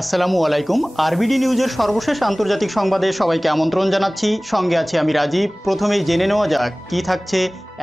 আসসালামু আলাইকুম। আরবিডি নিউজের সর্বশেষ আন্তর্জাতিক সংবাদে সবাইকে আমন্ত্রণ জানাচ্ছি। সঙ্গে আছি আমি রাজীব। প্রথমেই জেনে নেওয়া যাক, কী থাকছে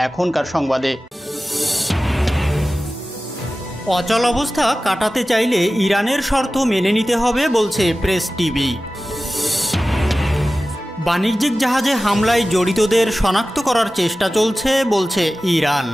এখনকার সংবাদে। অচল অবস্থা কাটাতে চাইলে ইরানের শর্ত মেনে নিতে হবে বলছে প্রেস টিভি। বাণিজ্যিক জাহাজে হামলায় জড়িতদের শনাক্ত করার চেষ্টা চলছে বলছে ইরান।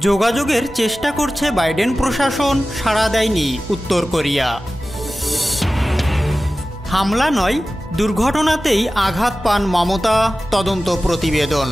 যোগাযোগের চেষ্টা করছে বাইডেন প্রশাসন, সাড়া দেয়নি উত্তর কোরিয়া। হামলা নয়, দুর্ঘটনাতেই আঘাত পান মমতা, তদন্ত প্রতিবেদন।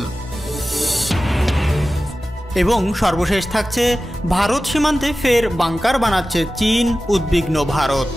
এবং সর্বশেষ থাকছে, ভারত সীমান্তে ফের বাংকার বানাচ্ছে চীন, উদ্বিগ্ন ভারত।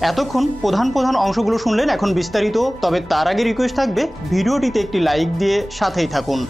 এতক্ষণ প্রধান প্রধান অংশগুলো শুনলেন এখন বিস্তারিত, তবে তার আগে রিকোয়েস্ট থাকবে ভিডিওটিতে একটি লাইক দিয়ে সাথেই থাকুন।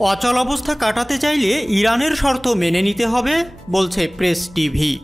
অচল অবস্থা কাটাতে চাইলে ইরানের শর্ত মেনে নিতে হবে, বলছে প্রেস টিভি।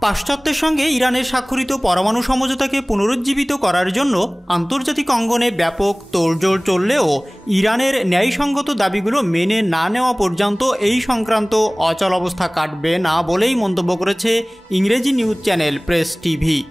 পাশ্চাত্যের সঙ্গে ইরানের স্বাক্ষরিত পরমাণু সমঝোতাকে পুনরুজ্জীবিত করার জন্য আন্তর্জাতিক অঙ্গনে ব্যাপক তোড়জোড় চললেও ইরানের ন্যায়সঙ্গত দাবিগুলো মেনে না নেওয়া পর্যন্ত এই সংক্রান্ত অচল অবস্থা কাটবে না বলেই মন্তব্য করেছে ইংরেজি নিউজ চ্যানেল প্রেস টিভি।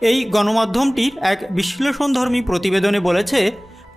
এই গণমাধ্যমটির এক বিশ্লেষণধর্মী প্রতিবেদনে বলেছে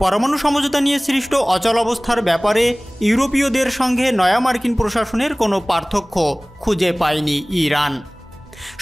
পরমাণু সমঝোতা নিয়ে সৃষ্ট অচল অবস্থার ব্যাপারে ইউরোপীয়দের সঙ্গে নয়া মার্কিন প্রশাসনের কোনো পার্থক্য খুঁজে পায়নি ইরান।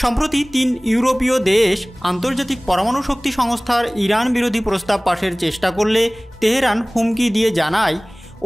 সম্প্রতি তিন ইউরোপীয় দেশ আন্তর্জাতিক পরমাণু শক্তি সংস্থার ইরান বিরোধী প্রস্তাব পাশের চেষ্টা করলে তেহরান হুমকি দিয়ে জানায়,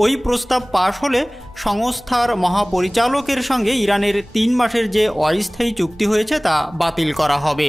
ওই প্রস্তাব পাশ হলে সংস্থার মহাপরিচালকের সঙ্গে ইরানের তিন মাসের যে অস্থায়ী চুক্তি হয়েছে তা বাতিল করা হবে।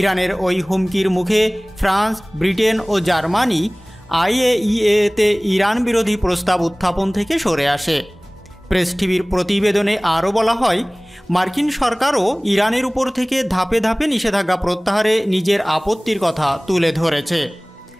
ইরানের ওই হুমকির মুখে ফ্রান্স, ব্রিটেন ও জার্মানি আইএইএতে ইরান বিরোধী প্রস্তাব উত্থাপন থেকে সরে আসে। প্রেস টিভির প্রতিবেদনে আরও বলা হয়, মার্কিন সরকারও ইরানের উপর থেকে ধাপে ধাপে নিষেধাজ্ঞা প্রত্যাহারে নিজের আপত্তির কথা তুলে ধরেছে।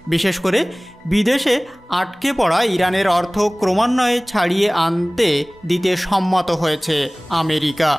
বিশেষ করে, বিদেশে আটকে পড়া ইরানের অর্থ ক্রমান্বয়ে ছাড়িয়ে আনতে দিতে সম্মত হয়েছে আমেরিকা।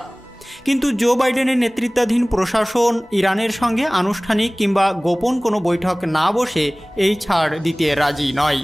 কিন্তু জো বাইডেনের নেতৃত্বাধীন প্রশাসন ইরানের সঙ্গে আনুষ্ঠানিক কিংবা গোপন কোনো বৈঠক না বসে এই ছাড় দিতে রাজি নয়।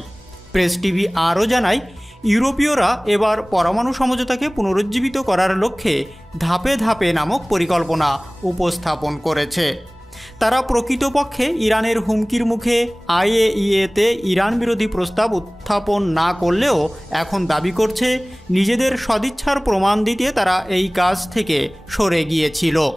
প্রেস টিভি আরও জানায়, ইউরোপীয়রা এবার পরমাণু সমঝোতাকে পুনরুজ্জীবিত করার লক্ষ্যে ধাপে ধাপে নামক পরিকল্পনা উপস্থাপন করেছে। তারা প্রকৃতপক্ষে ইরানের হুমকির মুখে আইএইএতে ইরান বিরোধী প্রস্তাব উত্থাপন না করলেও এখন দাবি করছে নিজেদের সদিচ্ছার প্রমাণ দিতে তারা এই কাজ থেকে সরে গিয়েছিল।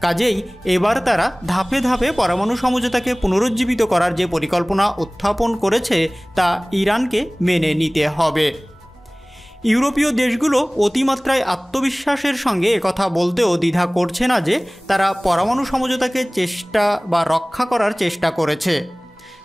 কাজেই এবার তারা ধাপে ধাপে পরমাণু সমঝোতাকে পুনরুজ্জীবিত করার যে পরিকল্পনা উত্থাপন করেছে তা ইরানকে মেনে নিতে হবে। ইউরোপীয় দেশগুলো অতিমাত্রায় আত্মবিশ্বাসের সঙ্গে একথা বলতেও দ্বিধা করছে না যে তারা পরমাণু সমঝোতাকে চেষ্টা বা রক্ষা করার চেষ্টা করেছে।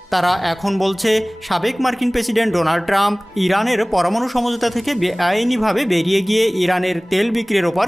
তারা এখন বলছে, সাবেক মার্কিন প্রেসিডেন্ট ডোনাল্ড ট্রাম্প ইরানের পরমাণু সমঝোতা থেকে বেআইনিভাবে বেরিয়ে গিয়ে ইরানের তেল বিক্রির ওপর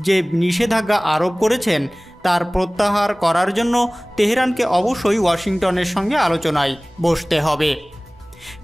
যে নিষেধাজ্ঞা আরোপ করেছেন, তার প্রত্যাহার করার জন্য তেহরানকে অবশ্যই ওয়াশিংটনের সঙ্গে আলোচনায় বসতে হবে।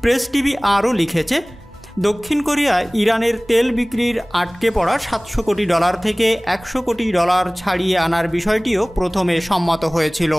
প্রেস টিভি আরও লিখেছে দক্ষিণ কোরিয়া ইরানের তেল বিক্রির আটকে পড়া সাতশো কোটি ডলার থেকে একশো কোটি ডলার ছাড়িয়ে আনার বিষয়টিও প্রথমে সম্মত হয়েছিল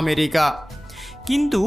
আমেরিকা। কিন্তু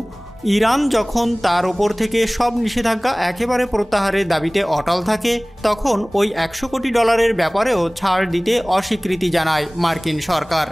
ইরান যখন তার ওপর থেকে সব নিষেধাজ্ঞা একেবারে প্রত্যাহারের দাবিতে অটল থাকে, তখন ওই একশো কোটি ডলারের ব্যাপারেও ছাড় দিতে অস্বীকৃতি জানায় মার্কিন সরকার।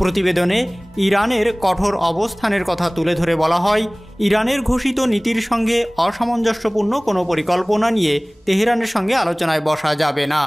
প্রতিবেদনে ইরানের কঠোর অবস্থানের কথা তুলে ধরে বলা হয়, ইরানের ঘোষিত নীতির সঙ্গে অসামঞ্জস্যপূর্ণ কোনো পরিকল্পনা নিয়ে তেহরানের সঙ্গে আলোচনায় বসা যাবে না।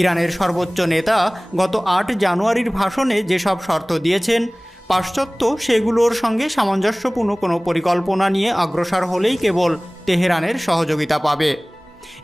ইরানের সর্বোচ্চ নেতা গত আট জানুয়ারির ভাষণে যেসব শর্ত দিয়েছেন, পাশ্চাত্য সেগুলোর সঙ্গে সামঞ্জস্যপূর্ণ কোনো পরিকল্পনা নিয়ে অগ্রসর হলেই কেবল তেহরানের সহযোগিতা পাবে।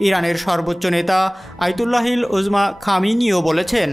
ইরানের সর্বোচ্চ নেতা আইতুল্লাহিল উজমা খামিনিও বলেছেন,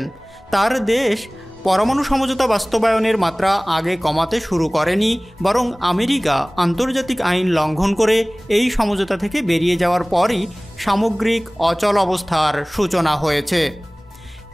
তার দেশ পরমাণু সমঝোতা বাস্তবায়নের মাত্রা আগে কমাতে শুরু করেনি, বরং আমেরিকা আন্তর্জাতিক আইন লঙ্ঘন করে এই সমঝোতা থেকে বেরিয়ে যাওয়ার পরই সামগ্রিক অচল অবস্থার সূচনা হয়েছে।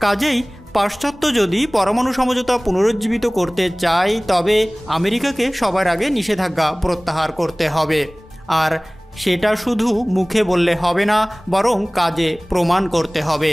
কাজেই পাশ্চাত্য যদি পরমাণু সমঝোতা পুনরুজ্জীবিত করতে চায়, তবে আমেরিকাকে সবার আগে নিষেধাজ্ঞা প্রত্যাহার করতে হবে। আর সেটা শুধু মুখে বললে হবে না, বরং কাজে প্রমাণ করতে হবে।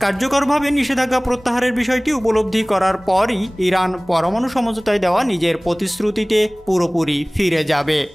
কার্যকরভাবে নিষেধাজ্ঞা প্রত্যাহারের বিষয়টি উপলব্ধি করার পরই ইরান পরমাণু সমঝোতায় দেওয়া নিজের প্রতিশ্রুতিতে পুরোপুরি ফিরে যাবে।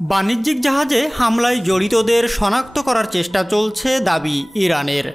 বাণিজ্যিক জাহাজে হামলায় জড়িতদের শনাক্ত করার চেষ্টা চলছে দাবি ইরানের।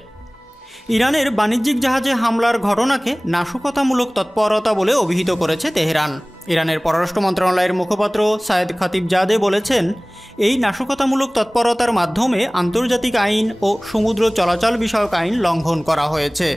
ইরানের বাণিজ্যিক জাহাজে হামলার ঘটনাকে নাশকতামূলক তৎপরতা বলে অভিহিত করেছে তেহরান। ইরানের পররাষ্ট্র মন্ত্রণালয়ের মুখপাত্র সায়েদ খাতিব জাদে বলেছেন, এই নাশকতামূলক তৎপরতার মাধ্যমে আন্তর্জাতিক আইন ও সমুদ্র চলাচল বিষয়ক আইন লঙ্ঘন করা হয়েছে।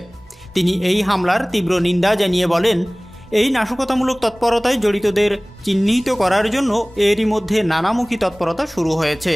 তিনি এই হামলার তীব্র নিন্দা জানিয়ে বলেন, এই নাশকতামূলক তৎপরতায় জড়িতদের চিহ্নিত করার জন্য এরই মধ্যে নানামুখী তৎপরতা শুরু হয়েছে।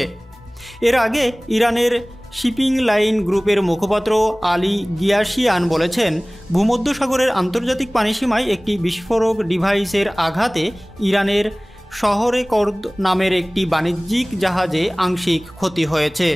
এর আগে ইরানের শিপিং লাইন গ্রুপের মুখপাত্র আলী গিয়াসিয়ান বলেছেন, ভূমধ্যসাগরের আন্তর্জাতিক পানিসীমায় একটি বিস্ফোরক ডিভাইসের আঘাতে ইরানের শহরে কর্দ নামের একটি বাণিজ্যিক জাহাজে আংশিক ক্ষতি হয়েছে।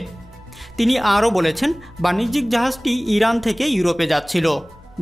তিনি আরও বলেছেন, বাণিজ্যিক জাহাজটি ইরান থেকে ইউরোপে যাচ্ছিল।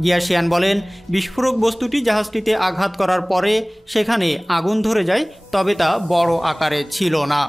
গিয়াসিয়ান বলেন, বিস্ফোরক বস্তুটি জাহাজটিতে আঘাত করার পরে সেখানে আগুন ধরে যায়, তবে তা বড় আকারে ছিল না।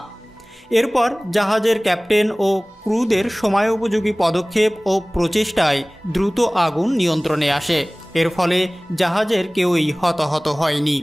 এরপর জাহাজের ক্যাপ্টেন ও ক্রুদের সময়োপযোগী পদক্ষেপ ও প্রচেষ্টায় দ্রুত আগুন নিয়ন্ত্রণে আসে। এর ফলে জাহাজের কেউই হতাহত হয়নি।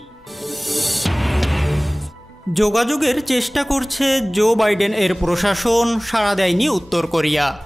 যোগাযোগের চেষ্টা করছে জো বাইডেন এর প্রশাসন, সাড়া দেয়নি উত্তর কোরিয়া।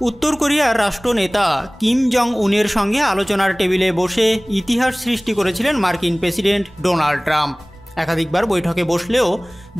উত্তর কোরিয়ার রাষ্ট্রনেতা কিম জং উনের সঙ্গে আলোচনার টেবিলে বসে ইতিহাস সৃষ্টি করেছিলেন মার্কিন প্রেসিডেন্ট ডোনাল্ড ট্রাম্প। একাধিকবার বৈঠকে বসলেও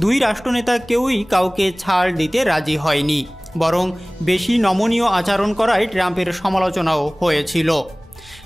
দুই রাষ্ট্রনেতা কেউই কাউকে ছাড় দিতে রাজি হয়নি, বরং বেশি নমনীয় আচরণ করায় ট্রাম্পের সমালোচনাও হয়েছিল।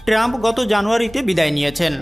ট্রাম্প গত জানুয়ারিতে বিদায় নিয়েছেন।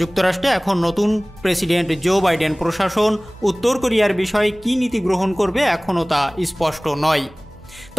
যুক্তরাষ্ট্রে এখন নতুন প্রেসিডেন্ট জো বাইডেন প্রশাসন, উত্তর কোরিয়ার বিষয়ে কী নীতি গ্রহণ করবে এখনও তা স্পষ্ট নয়।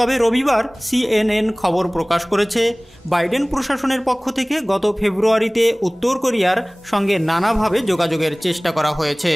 তবে রবিবার সিএনএন খবর প্রকাশ করেছে। বাইডেন প্রশাসনের পক্ষ থেকে গত ফেব্রুয়ারিতে উত্তর কোরিয়ার সঙ্গে নানাভাবে যোগাযোগের চেষ্টা করা হয়েছে।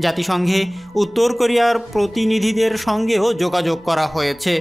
জাতিসংঘে উত্তর কোরিয়ার প্রতিনিধিদের সঙ্গেও যোগাযোগ করা হয়েছে।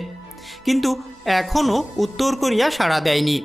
কিন্তু এখনও উত্তর কোরিয়া সাড়া দেয়নি।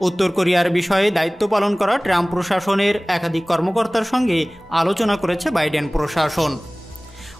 উত্তর কোরিয়ার বিষয়ে দায়িত্ব পালন করা ট্রাম্প প্রশাসনের একাধিক কর্মকর্তার সঙ্গে আলোচনা করেছে বাইডেন প্রশাসন।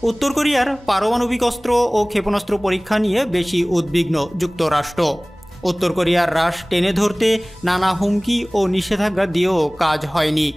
উত্তর কোরিয়ার পারমাণবিক অস্ত্র ও ক্ষেপণাস্ত্র পরীক্ষা নিয়ে বেশি উদ্বিগ্ন যুক্তরাষ্ট্র। উত্তর কোরিয়ার হ্রাস টেনে ধরতে নানা হুমকি ও নিষেধাজ্ঞা দিয়েও কাজ হয়নি।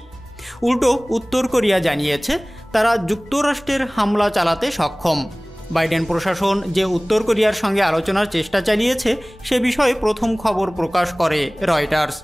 উল্টো উত্তর কোরিয়া জানিয়েছে, তারা যুক্তরাষ্ট্রের হামলা চালাতে সক্ষম। বাইডেন প্রশাসন যে উত্তর কোরিয়ার সঙ্গে আলোচনার চেষ্টা চালিয়েছে, সে বিষয়ে প্রথম খবর প্রকাশ করে রয়টার্স।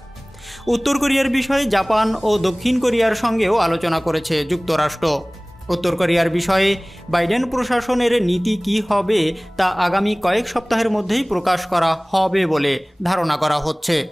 উত্তর কোরিয়ার বিষয়ে জাপান ও দক্ষিণ কোরিয়ার সঙ্গেও আলোচনা করেছে যুক্তরাষ্ট্র। উত্তর কোরিয়ার বিষয়ে বাইডেন প্রশাসনের নীতি কি হবে তা আগামী কয়েক সপ্তাহের মধ্যেই প্রকাশ করা হবে বলে ধারণা করা হচ্ছে।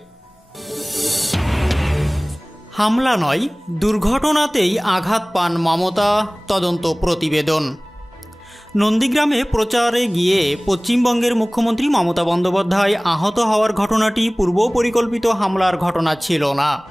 হামলা নয়, দুর্ঘটনাতেই আঘাত পান মমতা, তদন্ত প্রতিবেদন। নন্দীগ্রামে প্রচারে গিয়ে পশ্চিমবঙ্গের মুখ্যমন্ত্রী মমতা বন্দ্যোপাধ্যায় আহত হওয়ার ঘটনাটি পূর্ব পরিকল্পিত হামলার ঘটনা ছিল না।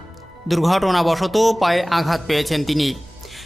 দুর্ঘটনাবশত পায়ে আঘাত পেয়েছেন তিনি।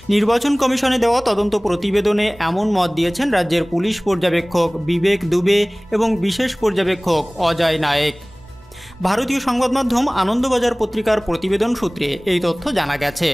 নির্বাচন কমিশনে দেওয়া তদন্ত প্রতিবেদনে এমন মত দিয়েছেন রাজ্যের পুলিশ পর্যবেক্ষক বিবেক দুবে এবং বিশেষ পর্যবেক্ষক অজয় নায়েক। ভারতীয় সংবাদ মাধ্যম আনন্দবাজার পত্রিকার প্রতিবেদন সূত্রে এই তথ্য জানা গেছে।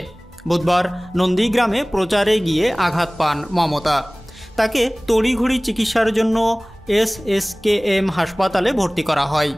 বুধবার নন্দীগ্রামে প্রচারে গিয়ে আঘাত পান মমতা। তাকে তড়িঘড়ি চিকিৎসার জন্য এসএসকেএম হাসপাতালে ভর্তি করা হয়।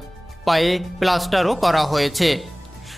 পায়ে প্লাস্টারও করা হয়েছে।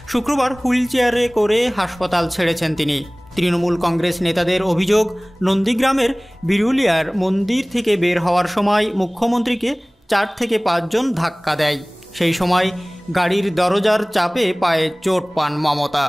শুক্রবার হুইল চেয়ারে করে হাসপাতাল ছেড়েছেন তিনি। তৃণমূল কংগ্রেস নেতাদের অভিযোগ, নন্দীগ্রামের বিরুলিয়ার মন্দির থেকে বের হওয়ার সময় মুখ্যমন্ত্রীকে চার থেকে পাঁচজন ধাক্কা দেয়। সেই সময় গাড়ির দরজার চাপে পায়ে চোট পান মমতা।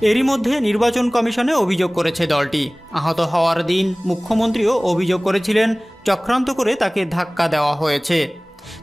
এরই মধ্যে নির্বাচন কমিশনে অভিযোগ করেছে দলটি। আহত হওয়ার দিন মুখ্যমন্ত্রীও অভিযোগ করেছিলেন, চক্রান্ত করে তাকে ধাক্কা দেওয়া হয়েছে।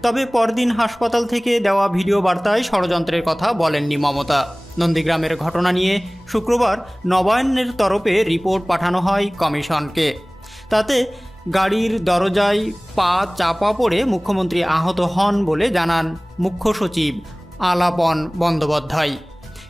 তবে পরদিন হাসপাতাল থেকে দেওয়া ভিডিও বার্তায় ষড়যন্ত্রের কথা বলেননি মমতা। নন্দীগ্রামের ঘটনা নিয়ে শুক্রবার নবায়নের তরফে রিপোর্ট পাঠানো হয় কমিশনকে। তাতে গাড়ির দরজায় পা চাপা পড়ে মুখ্যমন্ত্রী আহত হন বলে জানান মুখ্য সচিব আলাপন বন্দ্যোপাধ্যায়।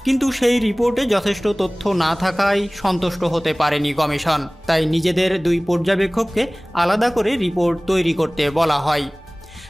কিন্তু সেই রিপোর্টে যথেষ্ট তথ্য না থাকায় সন্তুষ্ট হতে পারেনি কমিশন। তাই নিজেদের দুই পর্যবেক্ষককে আলাদা করে রিপোর্ট তৈরি করতে বলা হয়।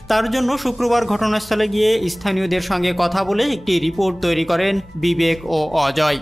তার জন্য শুক্রবার ঘটনাস্থলে গিয়ে স্থানীয়দের সঙ্গে কথা বলে একটি রিপোর্ট তৈরি করেন বিবেক ও অজয়।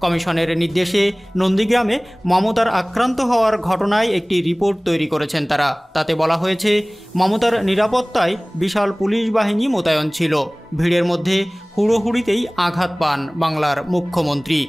কমিশনের নির্দেশে নন্দীগ্রামে মমতার আক্রান্ত হওয়ার ঘটনায় একটি রিপোর্ট তৈরি করেছেন তারা। তাতে বলা হয়েছে, মমতার নিরাপত্তায় বিশাল পুলিশ বাহিনী মোতায়েন ছিল। ভিড়ের মধ্যে হুড়োহুড়িতেই আঘাত পান বাংলার মুখ্যমন্ত্রী।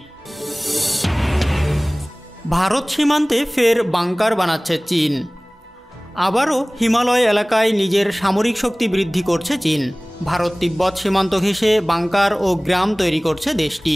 ভারত সীমান্তে ফের বাংকার বানাচ্ছে চীন। আবারও হিমালয় এলাকায় নিজের সামরিক শক্তি বৃদ্ধি করছে চীন। ভারত তিব্বত সীমান্ত ঘেঁষে বাংকার ও গ্রাম তৈরি করছে দেশটি।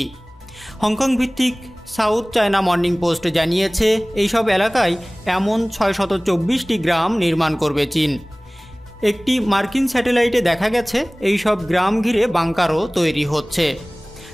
হংকং ভিত্তিক সাউথ চায়না মর্নিং পোস্ট জানিয়েছে, এইসব এলাকায় এমন ছয়শত চব্বিশটি গ্রাম নির্মাণ করবে চীন। একটি মার্কিন স্যাটেলাইটে দেখা গেছে, এইসব গ্রাম ঘিরে বাংকারও তৈরি হচ্ছে।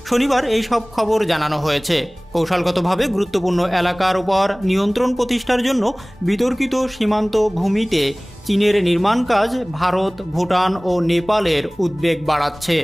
শনিবার এই সব খবর জানানো হয়েছে। কৌশলগতভাবে গুরুত্বপূর্ণ এলাকার উপর নিয়ন্ত্রণ প্রতিষ্ঠার জন্য বিতর্কিত সীমান্ত ভূমিতে চীনের নির্মাণ কাজ ভারত, ভুটান ও নেপালের উদ্বেগ বাড়াচ্ছে।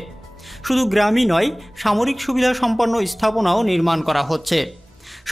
শুধু গ্রামই নয়, সামরিক সুবিধা সম্পন্ন স্থাপনাও নির্মাণ করা হচ্ছে।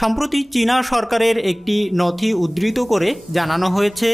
সম্প্রতি চীনা সরকারের একটি নথি উদ্ধৃত করে জানানো হয়েছে,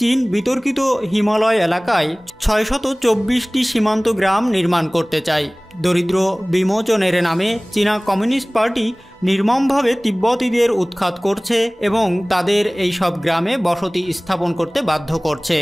চীন বিতর্কিত হিমালয় এলাকায় ছয়শত চব্বিশটি সীমান্ত গ্রাম নির্মাণ করতে চায়। দরিদ্র বিমোচনের নামে চীনা কমিউনিস্ট পার্টি নির্মমভাবে তিব্বতীদের উৎখাত করছে এবং তাদের এই সব গ্রামে বসতি স্থাপন করতে বাধ্য করছে।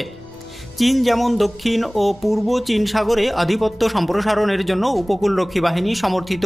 চীন যেমন দক্ষিণ ও পূর্ব চীন সাগরে আধিপত্য সম্প্রসারণের জন্য উপকূলরক্ষী বাহিনী সমর্থিত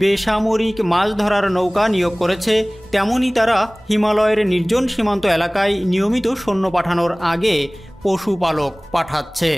বেসামরিক মাছ ধরার নৌকা নিয়োগ করেছে তেমনই তারা হিমালয়ের নির্জন সীমান্ত এলাকায় নিয়মিত সৈন্য পাঠানোর আগে পশুপালক পাঠাচ্ছে।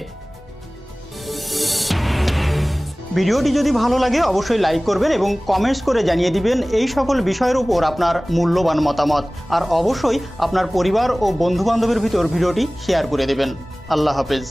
ভিডিওটি যদি ভালো লাগে, অবশ্যই লাইক করবেন এবং কমেন্টস করে জানিয়ে দিবেন এই সকল বিষয়ের উপর আপনার মূল্যবান মতামত। আর অবশ্যই আপনার পরিবার ও বন্ধুবান্ধবের ভিতর ভিডিওটি শেয়ার করে দেবেন। আল্লাহ হাফেজ।